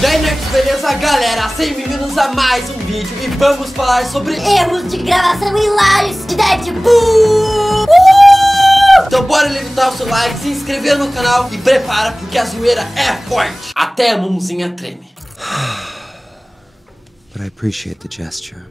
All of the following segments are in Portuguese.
E aí, nerds, beleza? Galera, 100 minutos a mais um vídeo e vamos falar sobre Erros de gravação hilários de Deadpool! Uh! Então bora levitar o seu like, se inscrever no canal e prepara porque a zoeira é forte. Até a mãozinha treme. But I appreciate the gesture.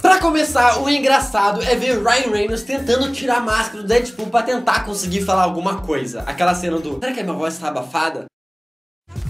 Pra começar, o engraçado é ver Ryan Reynolds tentando tirar a máscara do Deadpool pra tentar conseguir falar alguma coisa. Aquela cena do Será que a minha voz tá abafada?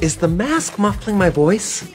Is the mask muffling my voice?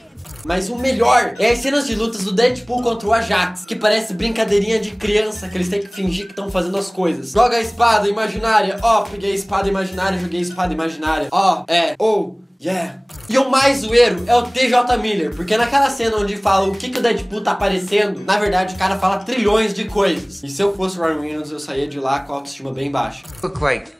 Mas o melhor é as cenas de lutas do Deadpool contra o Ajax, que parece brincadeirinha de criança, que eles têm que fingir que estão fazendo as coisas. Joga a espada imaginária, ó, peguei a espada imaginária, joguei a espada imaginária, ó, é, ou, oh, yeah. E o mais zoeiro é o TJ Miller, porque naquela cena onde fala o que, que o Deadpool tá aparecendo, na verdade o cara fala trilhões de coisas. E se eu fosse o Ryan Reynolds, eu saía de lá com a autoestima bem baixa. Look like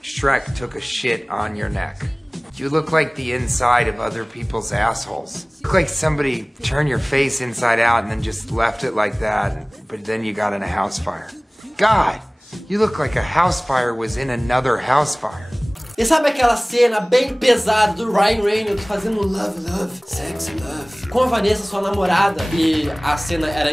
Shrek took a shit on your neck. You look like the inside of other people's assholes. You look like somebody turned your face inside out and then just left it like that, but then you got in a house fire. God, you look like a house fire was in another house fire. E sabe aquela cena bem pesada do Ryan Reynolds fazendo love, love, sexy love com a Vanessa, sua namorada, e a cena era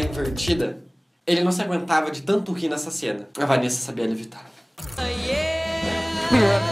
invertida? Ele não se aguentava de tanto rir nessa cena. A Vanessa sabia evitar.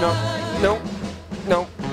No, no, no. Uh,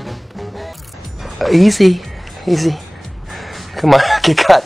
easy, easy. Come on, get cut.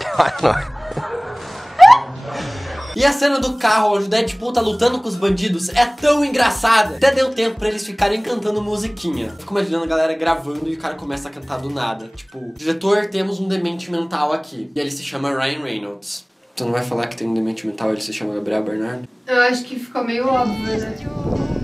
E a cena do carro onde o Deadpool tá lutando com os bandidos é tão engraçada. Até deu tempo pra eles ficarem cantando musiquinha. Fico imaginando a galera gravando e o cara começa a cantar do nada. Tipo, diretor, temos um demente mental aqui. E ele se chama Ryan Reynolds. Você não vai falar que tem um demente mental e ele se chama Gabriel Bernardo? Eu acho que ficou meio óbvio, né?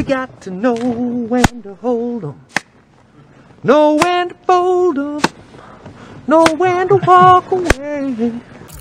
You got to know when to hold 'em, know when to fold 'em, know when to walk away.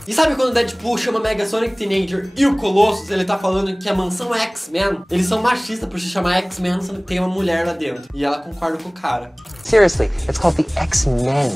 E sabe quando o Deadpool chama Mega Sonic Teenager e o Colossus, ele tá falando que a mansão é X-Men? Eles são machistas por se chamar X-Men, sendo que tem uma mulher lá dentro. E ela concorda com o cara. Seriously, it's called the X-Men.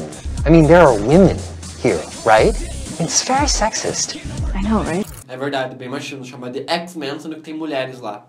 I mean, there are women here, right? It's very sexist. I know, right? É verdade, bem machista chamar de X-Men, sendo que tem mulheres lá.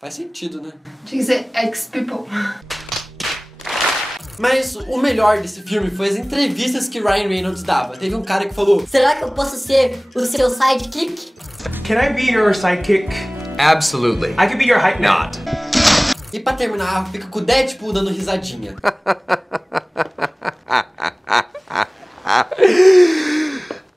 Faz sentido, né? Tinha que ser X-People. Mas o melhor desse filme foi as entrevistas que Ryan Reynolds dava. Teve um cara que falou: Será que eu posso ser o seu sidekick? Can I be your sidekick? Absolutely. I could be your hype not. E pra terminar, fica com o Deadpool dando risadinha.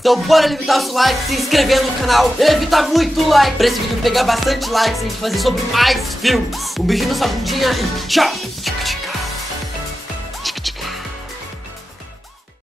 Então bora evitar o seu like, se inscrever no canal, evitar muito like pra esse vídeo pegar bastante likes e a gente fazer sobre mais filmes. Um beijinho na sua bundinha e tchau!